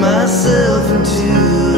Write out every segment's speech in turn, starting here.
myself into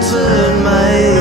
turn my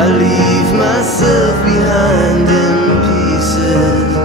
I leave myself behind in pieces.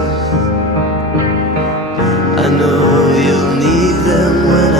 I know you'll need them when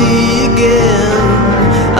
see again.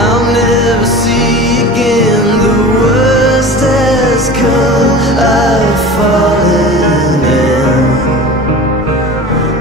I'll never see again. The worst has come. I've fallen in.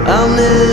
I'll never.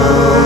know.